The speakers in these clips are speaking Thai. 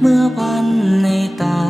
เมื่อวันในตา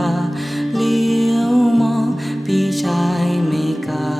เลี้ยวมองพี่ชายไม่กล้า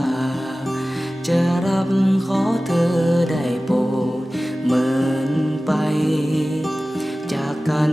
จะรับขอเธอได้โปรดเหมือนไป จากกัน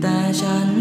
แต่ฉัน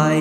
ใฝ่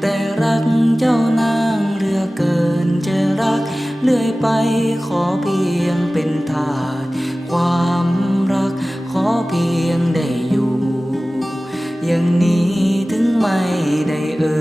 แต่รักเจ้านางเหลือเกินจะรักเลื่อยไปขอเพียงเป็นทาสความรักขอเพียงได้อยู่ อย่างนี้ถึงไม่ได้เอ่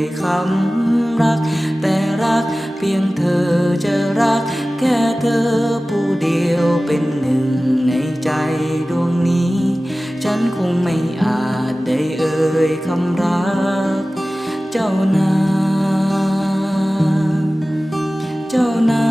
ยคำรัก แต่รักเพียงเธอจะรัก แค่เธอผู้เดียวเป็นหนึ่งในใจดวงนี้ ฉันคงไม่อาจ ยคำรัก เจ้านางเจ้านา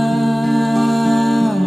ง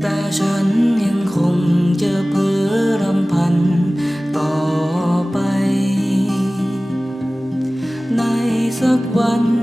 แต่ฉันยังคงจะเพ้อรำพันต่อไป ในสักวัน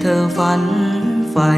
เธอฝันใฝ่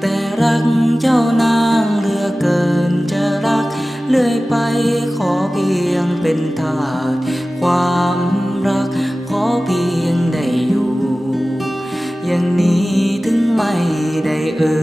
แต่รักเจ้านางเหลือเกินจะรักเลื่อยไปขอเพียงเป็นทาสความรักขอเพียงได้อยู่ อย่างนี้ถึงไม่ได้เอ่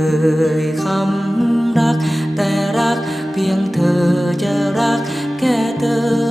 ยคำรัก แต่รักเพียงเธอจะรักแค่เธอ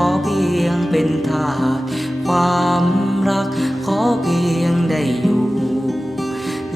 อเพียงเป็นทาสความรัก ขอเพียงได้อยู่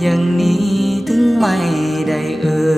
อย่างนี้ถึงไม่ได้เอ่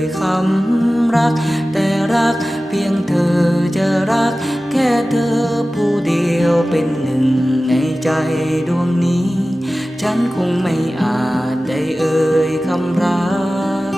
ยคำรัก แต่รักเพียงเธอจะรัก แค่เธอผู้เดียวเป็นหนึ่งในใจดวงนี้ ฉันคงไม่อาจได้เอ่ยคำรัก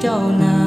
เจ้านา